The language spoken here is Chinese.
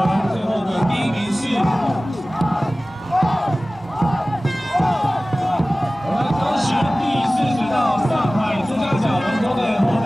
我们最后的第一名是我们当时第四十到上海珠江小龙舟的